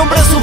nombre en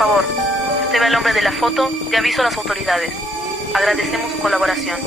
favor, usted ve al hombre de la foto, te aviso a las autoridades. Agradecemos su colaboración.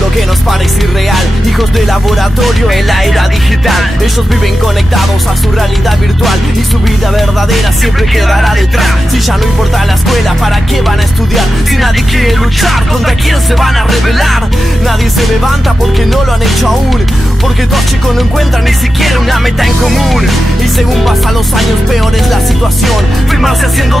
Mundo que nos parece irreal. Hijos de laboratorio en la era digital. Ellos viven conectados a su realidad virtual. Y su vida verdadera siempre quedará detrás. Si ya no importa la escuela, ¿para qué van a estudiar? Si nadie quiere luchar, ¿contra quién se van a rebelar? Nadie se levanta porque no lo han hecho aún. Porque dos chicos no encuentran ni siquiera una meta en común. Y según pasan los años peor es la situación. Firmarse haciendo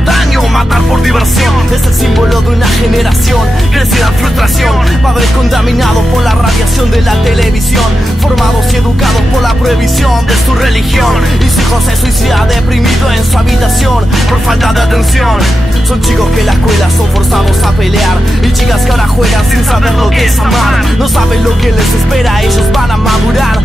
daño, matar por diversión. Es el símbolo de una generación. Crecida frustración. Padres contaminados por la radiación de la televisión Formados y educados por la prohibición de su religión. Y su hijo se suicida deprimido en su habitación Por falta de atención. Son chicos que en la escuela son forzados a pelear. Y chicas que ahora juegan sin saber lo que es amar. No saben lo que les espera, ellos van a madurar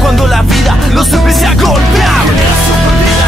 Cuando la vida los empiece a golpear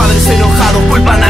padres enojados culpan a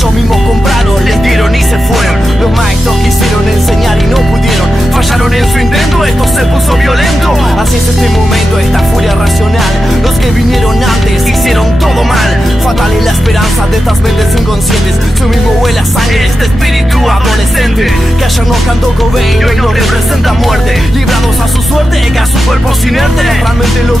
ellos mismos compraron, les dieron y se fueron. Los maestros quisieron enseñar y no pudieron. Fallaron en su intento, esto se puso violento. Así es este momento, esta furia racional. Los que vinieron antes hicieron todo mal. Fatal es la esperanza de estas mentes inconscientes. Su mismo huele a sangre este espíritu adolescente. Que ayer no cantó Cobain, hoy no representa muerte. Librados a su suerte, que a su cuerpo inerte Realmente lo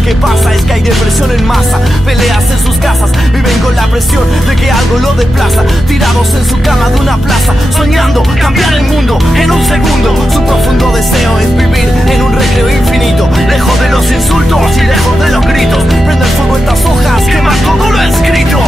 que pasa es que hay depresión en masa. Peleas en sus casas, viven con la presión de que algo lo desplaza Tirados en su cama de una plaza, soñando cambiar el mundo en un segundo. Su profundo deseo es vivir en un recreo infinito Lejos de los insultos y lejos de los gritos. Prende fuego estas hojas, quema todo lo escrito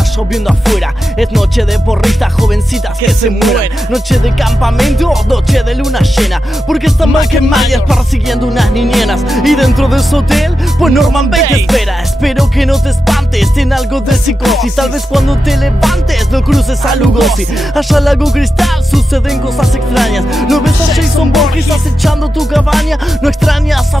lloviendo afuera. Es noche de porristas, jovencitas que se mueren. Noche de campamento, noche de luna llena. Porque están mal que mayas persiguiendo unas niñeras. Y dentro de su hotel, pues Norman Bates te espera. Espero que no te espantes, tiene algo de psicosis. Tal vez cuando te levantes no cruces a Lugosi. Allá lago cristal suceden cosas extrañas. ¿No ves a Jason Borges acechando tu cabaña? ¿No extrañas a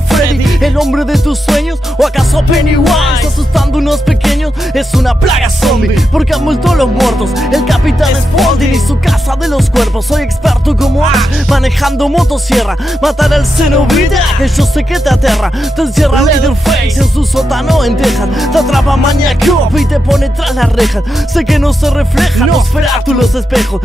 Freddy, el hombre de tus sueños? ¿O acaso Pennywise asustando unos pequeños? Es una plaga zombie, porque han vuelto los muertos. El capitán Spaulding y su casa de los cuerpos. Soy experto como Ash, manejando motosierra. Matar al cenobita, que yo sé que te aterra. Te encierra Leatherface en su sótano en Texas. Te atrapa Maniac y te pone tras las rejas. Sé que no se refleja, no tú los espejos.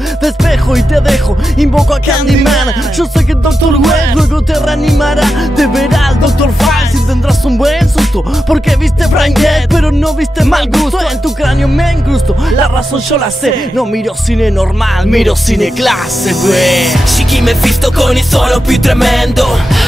Te espejo y te dejo, invoco a Candyman. Yo sé que Doctor Web luego te reanimará. Te verá el Doctor Files y tendrás un buen susto. Porque viste Brain Dead, pero no viste mal gusto. En tu cráneo me incrusto, la razón yo la sé. No miro cine normal, miro cine classe B. Me fisto con il suono più tremendo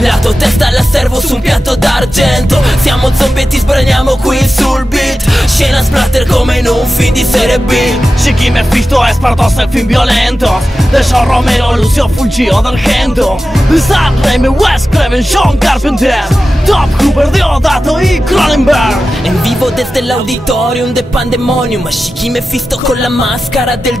La tua testa la servo su un piatto d'argento Siamo zombietti, sbraniamo qui sul beat Scena splatter come in un film di serie B Chiqui Mephisto, expertos en film violentos De John Romero, Lucio Fulgio d'Argento De Sam Raimi, Wes Craven, Sean Carpenter. Top Cooper, Deodato y Cronenberg. En vivo desde el auditorium de Pandemonium Chiqui Mephisto con la máscara del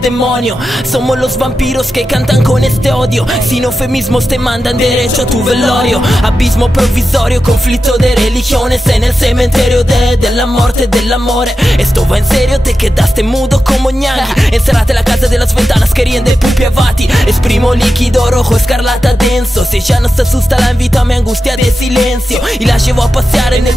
demonio. Somos los vampiros que cantan con este odio. Sin eufemismos te mandan derecho a tu velorio. Abismo provisorio, conflitto de religiones En el cementerio de, de la muerte, del amor. Esto va en serio, te quedaste mudo como ñangui Encerrate la casa de las ventanas queriendo pupi avati Esprimo líquido rojo, escarlata denso. Si ya no se asusta la invito a mi angustia de silencio. Y la llevo a pasear en el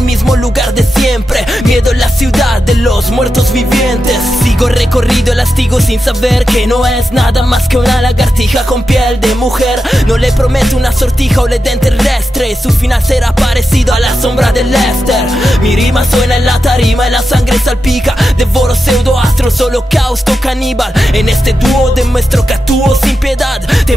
mismo lugar de siempre. Miedo en la ciudad de los muertos vivientes. Sigo recorrido el lastigo sin saber que no es nada más que una lagartija con piel de mujer. No le prometo una sortija o le den terrestre Su final será parecido a la sombra de Lester Mi rima suena en la tarima y la sangre salpica. Devoro pseudoastros, holocausto caníbal En este dúo demuestro que actúo sin piedad. Te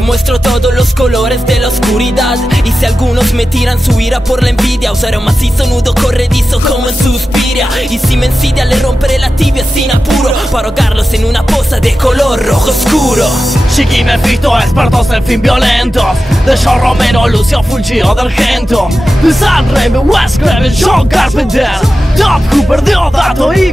muestro todos los colores de la oscuridad. Y si algunos me tiran su ira por la envidia Usaré un macizo nudo corredizo como en Suspiria. Y si me ensidia le romperé la tibia sin apuro Para ahogarlos en una poza de color rojo oscuro. Chiqui Mephisto, expertos en film violentos De John Romero, Lucio Fulgio d'Argento De Sam Raimi, Wes Craven, Sean Carpenter. Top Cooper, Deodato y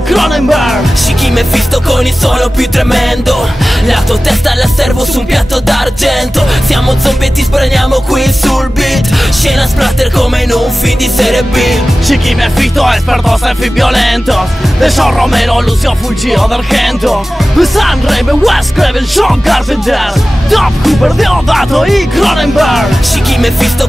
Cronenberg. Chiqui Mephisto con il suono più tremendo. La tua testa la servo su un piatto d'argento. Siamo zombietti, sbraniamo qui sul beat. Scena splatter come in un film di serie B. Chiqui Mephisto, expertos en film violentos De John Romero, Lucio Fulgio d'Argento De Sam Raimi, Wes Craven, Sean Carpenter. Top Cooper, Deodato y Cronenberg. Chiqui Mephisto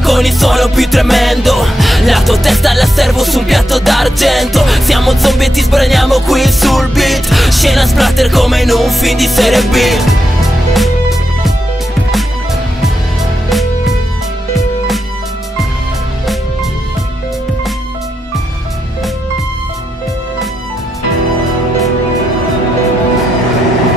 con il suono più tremendo. La tua testa la servo su un piatto d'argento. Siamo zombietti, sbraniamo qui sul beat. Scena splatter come in un film di serie B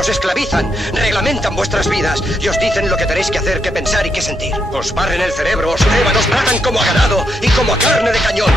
os desprecian, os esclavizan, reglamentan vuestras vidas y os dicen lo que tenéis que hacer, que pensar y que sentir. Os barren el cerebro, os ceban, os tratan como a ganado y como a carne de cañón.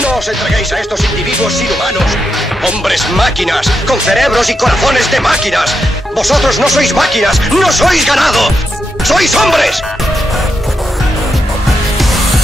No os entreguéis a estos individuos inhumanos. Hombres máquinas, con cerebros y corazones de máquinas. Vosotros no sois máquinas, no sois ganado. ¡Sois hombres!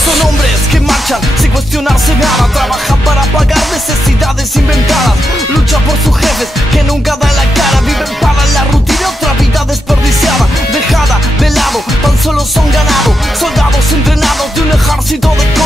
Son hombres marchan. Sin cuestionarse nada Trabajan para pagar necesidades inventadas. Luchan por sus jefes que nunca dan la cara. Viven para la rutina otra vida desperdiciada. Dejada de lado, tan solo son ganado Soldados entrenados de un ejército de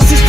su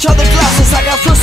justa lucha de clases ¿Acaso es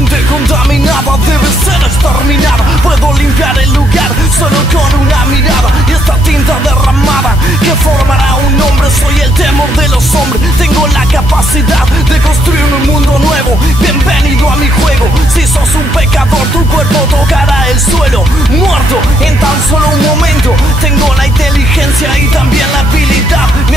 gente contaminada debe ser exterminada, puedo limpiar el lugar solo con una mirada y esta tinta derramada que formará un hombre, soy el temor de los hombres, tengo la capacidad de construir un mundo nuevo, bienvenido a mi juego, si sos un pecador tu cuerpo tocará el suelo, muerto en tan solo un momento, tengo la inteligencia y también la habilidad, mi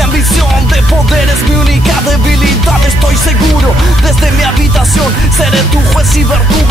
ambición de poder es mi única debilidad, estoy seguro, desde mi habitación. Seré tu juez y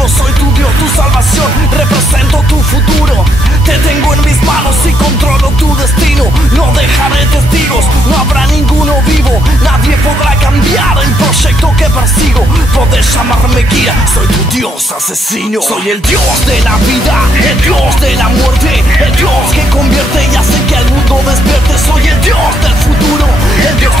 soy tu Dios, tu salvación, represento tu futuro, te tengo en mis manos y controlo tu destino, no dejaré testigos, no habrá ninguno vivo, nadie podrá cambiar el proyecto que persigo, podés llamarme guía, soy tu Dios asesino, soy el Dios de la vida, el Dios de la muerte, el Dios que convierte y hace que el mundo despierte, soy el Dios del futuro, el Dios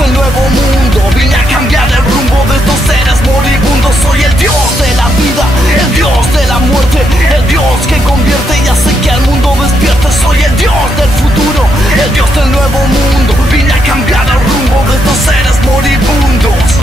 del nuevo mundo, vine a cambiar el rumbo de estos seres moribundos, soy el Dios de la vida, el Dios de la muerte, el Dios que convierte y hace que el mundo despierte, soy el Dios del futuro, el Dios del nuevo mundo, vine a cambiar el rumbo de estos seres moribundos.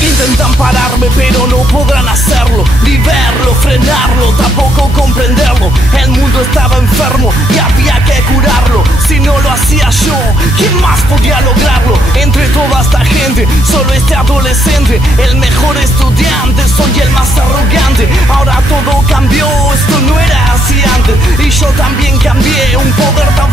Intentan pararme pero no podrán hacerlo. Ni verlo, frenarlo, tampoco comprenderlo. El mundo estaba enfermo y había que curarlo No lo hacía yo, ¿quién más podía lograrlo? Entre toda esta gente, solo este adolescente. El mejor estudiante, soy el más arrogante. Ahora todo cambió, esto no era así antes. Y yo también cambié, un poder tan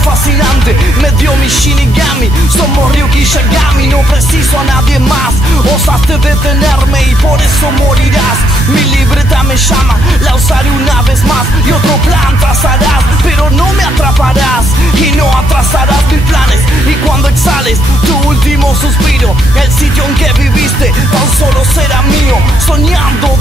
fascinante. Me dio mi Shinigami, somos Ryuki Shagami No preciso a nadie más, osaste detenerme y por eso morirás. Mi libreta me llama, la usaré una vez más. Y otro plan trazarás, pero no me atraparás. Y no atrasarás mis planes. Y cuando exhales tu último suspiro El en que viviste tan solo será mío. Soñando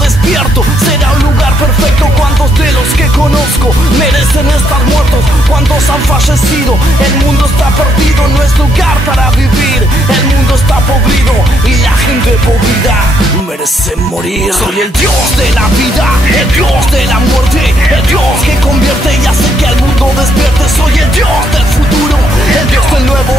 despierto, será un lugar perfecto. ¿Cuántos de los que conozco merecen estar muertos? ¿Cuántos han fallecido? El mundo está perdido, no es lugar para vivir. El mundo está podrido y la gente podrida merece morir. Soy el Dios de la vida, el Dios de la muerte El Dios que convierte y hace que el mundo despierte. Soy el Dios del futuro, el Dios del nuevo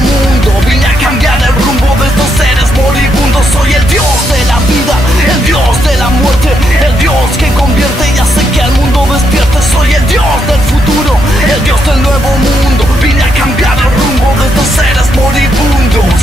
mundo Vine a cambiar el rumbo de estos seres moribundos. Soy el Dios de la vida, el Dios de la muerte El Dios que convierte y hace que el mundo despierte. Soy el Dios del futuro, el Dios del nuevo mundo. Vine a cambiar el rumbo de estos seres moribundos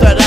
that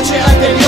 noche anterior.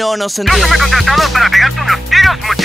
no, no se entiende. ¿Has me contratado para pegarte unos tiros, muchacho?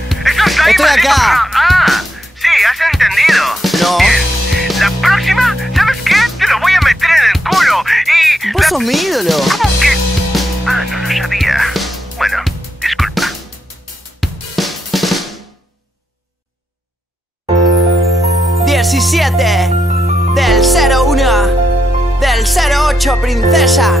8, princesa.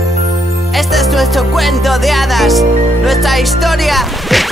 Este es nuestro cuento de hadas, nuestra historia de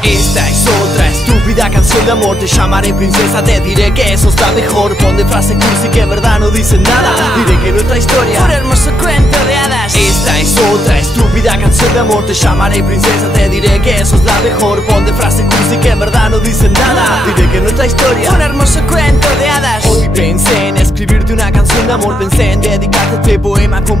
esta es otra estúpida canción de amor Te llamaré princesa, te diré que eso está mejor. Ponle frase cursi que en verdad no dicen nada. Diré que no es nuestra historia un hermoso cuento de hadas. Esta es otra estúpida canción de amor Te llamaré princesa, te diré que eso está mejor. Ponle frase cursi que en verdad no dicen nada. Diré que no es nuestra historia un hermoso cuento de hadas. Hoy pensé en escribirte una canción de amor Pensé en dedicarte este poema con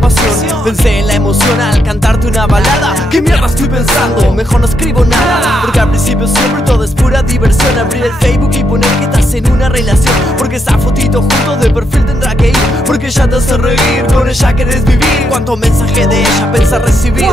pasión. Pensé en la emoción al cantarte una balada. ¿Qué mierda estoy pensando? Mejor no escribo nada. Porque al principio siempre todo es pura diversión. Abrir el Facebook y poner que estás en una relación. Porque esa fotito junto de perfil tendrá que ir. Porque ya te hace reír, con ella querés vivir. Cuánto mensaje de ella pensás recibir.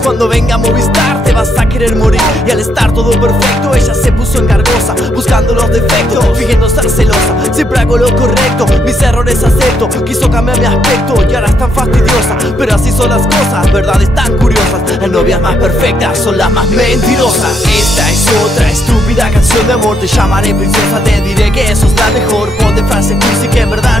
Cuando venga a Movistar te vas a querer morir. Y al estar todo perfecto ella se puso encargosa Buscando los defectos, fingiendo ser celosa. Siempre hago lo correcto, mis errores acepto. Quiso cambiar mi aspecto y ahora es tan fastidiosa. Pero así son las cosas, verdades tan curiosas. Las novias más perfectas son las más mentirosas. Esta es otra estúpida canción de amor Te llamaré princesa, te diré que eso es la mejor. Ponte frase cursi que en verdad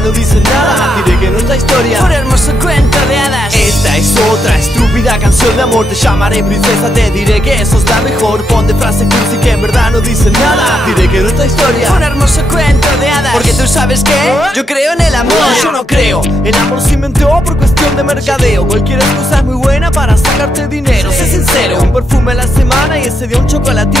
no dice nada. Ah. Diré que nuestra historia un hermoso cuento de hadas. Esta es otra estúpida canción de amor Te llamaré princesa, te diré que eso es la mejor. Ponte frase cursi que en verdad no dice nada. Ah. Diré que nuestra historia un hermoso cuento de hadas. Porque tú sabes que ¿Eh? yo creo en el amor. No, Yo no creo, el amor se inventó por cuestión de mercadeo. Cualquier excusa es muy buena para sacarte dinero Sé sincero, un perfume a la semana y ese día un chocolatín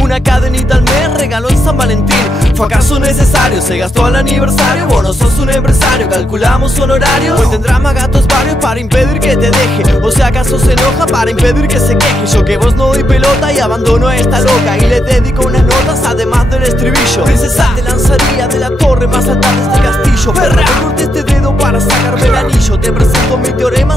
Una cadenita al mes regaló en San Valentín. ¿Fue acaso necesario? Se gastó al aniversario Vos no sos un empresario, calculamos honorarios Hoy tendrá más gatos varios para impedir que te deje O sea, acaso se enoja para impedir que se queje. Yo que vos no doy pelota y abandono a esta loca Y le dedico unas notas además del estribillo. Princesa, te lanzaría de la torre más alta de este castillo. Perra, corte este dedo para sacarme el anillo. Te presento mi teorema,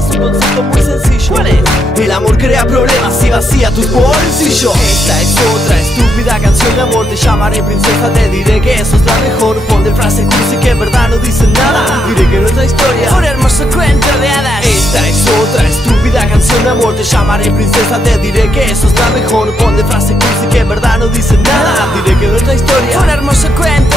es un concepto muy sencillo. ¿Cuál es? El amor crea problemas y vacía tus bolsillos es otra estúpida canción de amor Te llamaré princesa, te diré que sos la mejor. Pon de frase cursi que en verdad no dicen nada. Diré que nuestra historia Un hermoso cuento de hadas. Esta es otra estúpida canción de amor Te llamaré princesa, te diré que sos la mejor. Pon de frase cursi que en verdad no dicen nada. Diré que nuestra historia Un hermoso cuento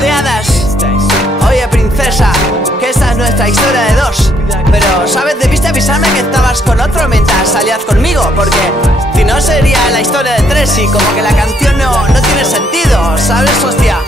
de hadas. Esta es Oye princesa, que esta es nuestra historia de dos. Pero sabes, debiste avisarme que estabas con otro mientras salías conmigo Porque si no sería la historia de tres y como que la canción no, no tiene sentido, ¿sabes, hostia?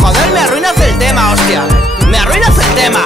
Joder, me arruinas el tema, hostia. Me arruinas el tema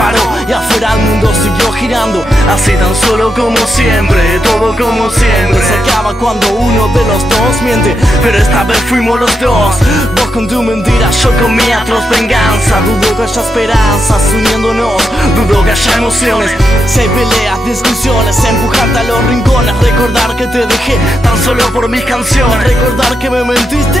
como siempre. Se acaba cuando uno de los dos miente Pero esta vez fuimos los dos. Vos con tu mentira, yo con mi atroz venganza. Dudo que haya esperanzas uniéndonos Dudo que haya emociones. Si hay peleas, discusiones Empujarte a los rincones. Recordar que te dejé tan solo por mis canciones. Recordar que me mentiste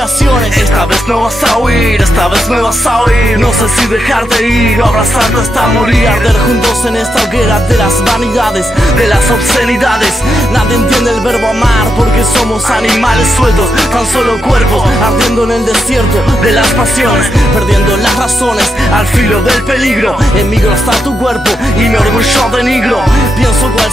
Esta vez no vas a huir, esta vez me vas a oír. No sé si dejarte ir o abrazarte hasta morir. Arder juntos en esta hoguera de las vanidades De las obscenidades. Nadie entiende el verbo amar porque somos animales sueltos. Tan solo cuerpos ardiendo en el desierto de las pasiones. Perdiendo las razones al filo del peligro. Emigro hasta tu cuerpo y me orgullo denigro. Pienso cuál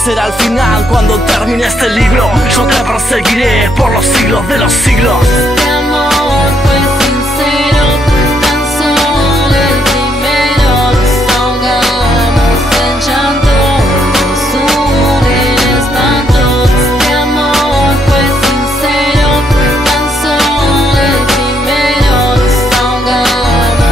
será el final cuando termine este libro. Yo te perseguiré por los siglos de los siglos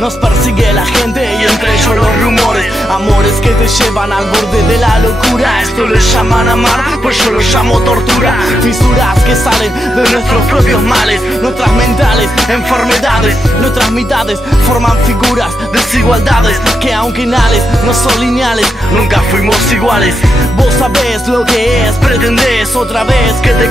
Nos persigue la gente y entre ellos los rumores. Amores que te llevan al borde de la locura. Esto le llaman amar, pues yo lo llamo tortura. Fisuras que salen de nuestros propios males Nuestras mentales enfermedades. Nuestras mitades forman figuras, desigualdades Que aunque inhales no son lineales Nunca fuimos iguales. Vos sabés lo que es, pretendés otra vez que te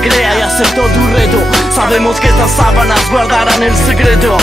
crea y acepto tu reto. Sabemos que estas sábanas guardarán el secreto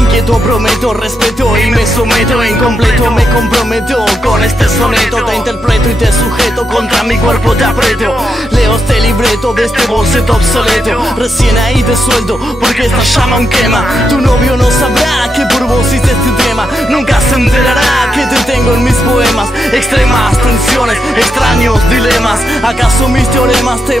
Inquieto prometo, respeto y me someto Incompleto me comprometo con este soneto Te interpreto y te sujeto, contra mi cuerpo te aprieto Leo este libreto de este boceto obsoleto Recién ahí te suelto porque esta llama aún quema. Tu novio no sabrá que por vos hice este tema Nunca se enterará que te tengo en mis poemas. Extremas tensiones, extraños dilemas ¿Acaso mis teoremas te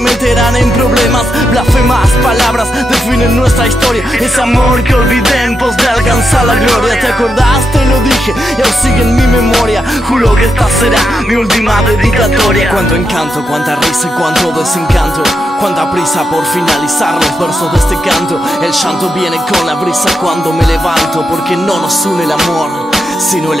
meterán en problemas? Blasfemas palabras definen fin en nuestra historia Ese amor que olvidé en pos de alcanzar la gloria. ¿Te acordás? Te lo dije y aún sigue en mi memoria. Juro que esta será mi última dedicatoria. Cuánto encanto, cuánta risa y cuánto desencanto. Cuánta prisa por finalizar los versos de este canto. El llanto viene con la brisa cuando me levanto Porque no nos une el amor, sino el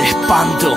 espanto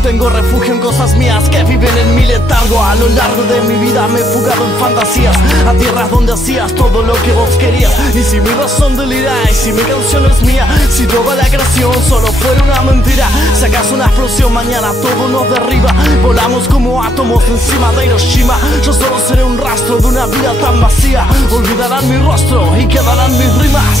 hacías todo lo que vos querías. Y si mi razón delira y si mi canción es mía Si toda la creación solo fuera una mentira. Si acaso una explosión mañana todo nos derriba. Volamos como átomos encima de Hiroshima. Yo solo seré un rastro de una vida tan vacía. Olvidarán mi rostro y quedarán mis rimas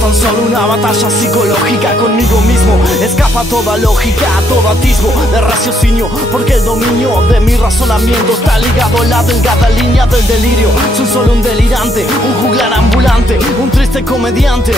Tan solo una batalla psicológica conmigo mismo Escapa toda lógica, todo atisbo de raciocinio Porque el dominio de mi razonamiento está ligado a la delgada línea del delirio. Soy solo un delirante, un juglar ambulante, un triste comediante.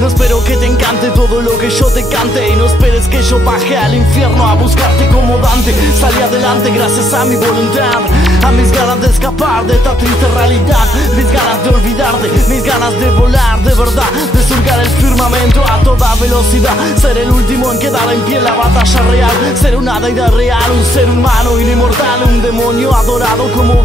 No espero que te encante todo lo que yo te cante Y no esperes que yo baje al infierno a buscarte como Dante. Salí adelante gracias a mi voluntad A mis ganas de escapar de esta triste realidad Mis ganas de olvidarte, mis ganas de volar de verdad De surcar el firmamento a toda velocidad. Ser el último en quedar en pie en la batalla real. Ser una deidad real, un ser humano inmortal Un demonio adorado como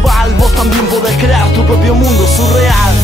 Val Vos también podés crear tu propio mundo surreal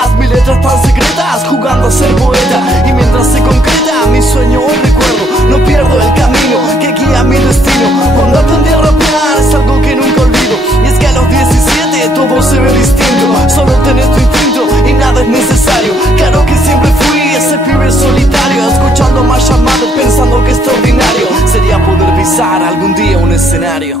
Cuando aprendí a rapear es algo que nunca olvido. Y es que a los 17 todo se ve distinto. Solo tenés tu instinto y nada es necesario. Claro que siempre fui ese pibe solitario Escuchando más llamados pensando que extraordinario. Sería poder pisar algún día un escenario.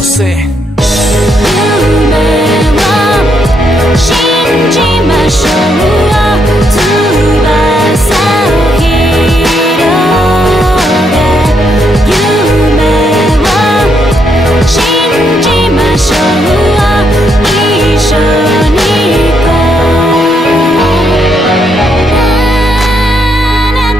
Lo sé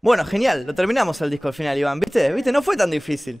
Bueno, genial, lo terminamos el disco al final, Iván, ¿viste? ¿Viste? No fue tan difícil.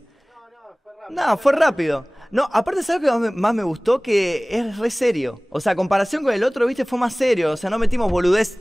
No, fue rápido. No, aparte, ¿sabes lo que más me- gustó? Que es re serio. O sea, comparación con el otro, ¿viste? Fue más serio. O sea, no metimos boludez.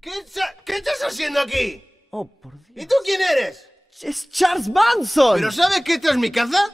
¿Qué, estás haciendo aquí? Oh, por Dios. ¿Y tú quién eres? ¡Es Charles Manson! ¿Pero sabes que esta es mi casa?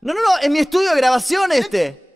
No, no, no, en mi estudio de grabación este.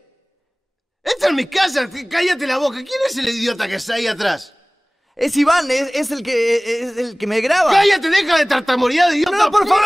Esta es mi casa, cállate la boca. ¿Quién es el idiota que está ahí atrás? Es Iván, es, es el que es el que me graba. ¡Cállate, deja de tartamurear, idiota! No, no, por favor.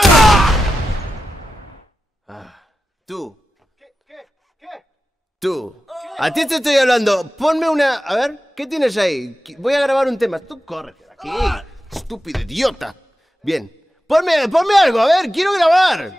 Tú. ¿Qué? ¿Qué? Tú. A ti te estoy hablando. Ponme una... A ver, ¿qué tienes ahí? Voy a grabar un tema. Tú córrete de aquí. Estúpido idiota. Bien. Ponme, ponme algo, a ver, quiero grabar.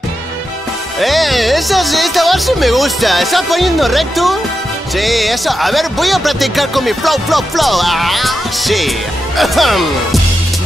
Eh, esa, esta base me gusta. ¿Estás poniendo recto? Sí, eso. A ver, voy a practicar con mi flow, flow, flow. Ah, sí.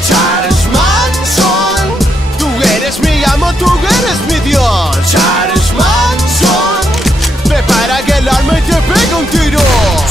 Charles Manson, tú eres mi amo, tú eres mi dios. Charles Manson, prepara que el alma y te pega un tiro.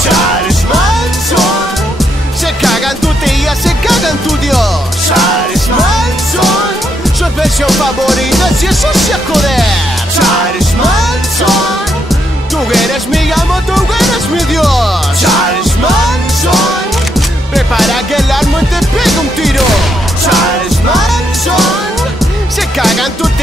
Charles Manson, se cagan tu tía, se cagan tu dios. Charles Manson, su expresión favorita, si eso se joder.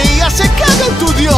Tía, se cagan tu dios.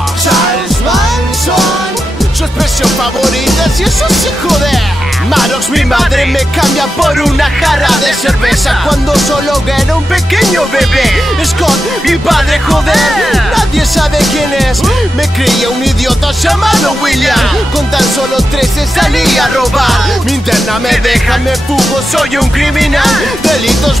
Charles Manson, su expresión favorita, si eso se joder. Maddox, mi madre me cambia por una jarra de cerveza cuando solo era un pequeño bebé. Scott, mi padre, joder, nadie sabe quién es. Me creía un idiota llamado William. Con tan solo 13 salí a robar. Mi interna me deja, me fugo, soy un criminal. Delitos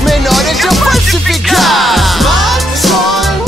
menores yo falsificar. Manson,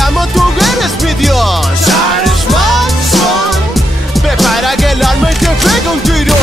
amo, tú eres mi dios. Charles Manson. Prepara que el alma y te pega un tiro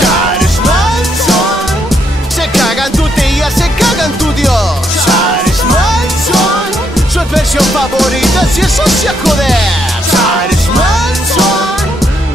Charles Manson Se cagan tu tía, se cagan tu dios. Charles Manson expresión favorita si eso a joder Charles Manson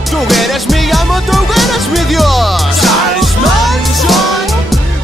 Tú eres mi amo, tú eres mi dios. Charles Manson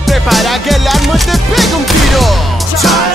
Prepara que el arma te pegue un tiro Charles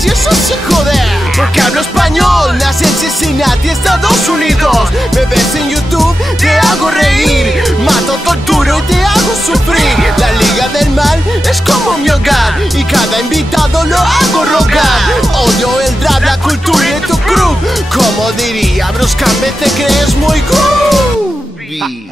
si eso sí joder. Porque hablo español, nací en Cincinnati, Estados Unidos. Me ves en YouTube, te hago reír. Mato, torturo y te hago sufrir. La liga del mal es como mi hogar Y cada invitado lo hago rogar. Odio el rap, la cultura y tu crew. Como diría Campbell, te crees muy groovy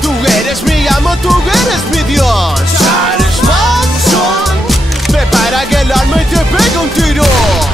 Tú eres mi amo, tú eres mi dios y te pega un tiro.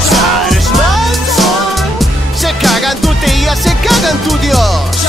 Charles Manson Se caga en tu tía, se caga en tu dios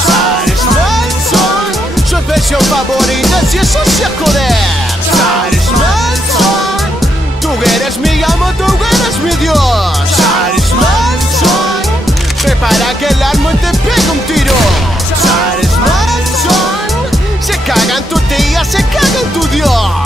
Charles Manson Su expresión favorita si eso sí a joder Charles Manson Tú eres mi amo, tú eres mi dios. Charles Manson Prepara que el arma te pega un tiro. Charles Manson Se caga en tu tía, se caga en tu dios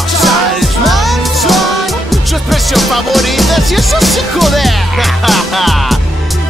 eso sí joder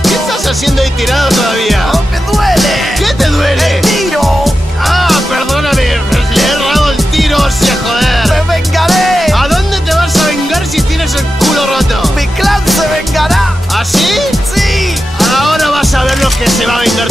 ¿Qué estás haciendo ahí tirado todavía? ¡No me duele! ¿Qué te duele? ¡El tiro! Ah, perdóname, le he errado el tiro, se joder ¡Me vengaré! ¿A dónde te vas a vengar si tienes el culo roto? ¡Mi clan se vengará! ¿Así? ¡Sí! Ahora vas a ver lo que se va a vengar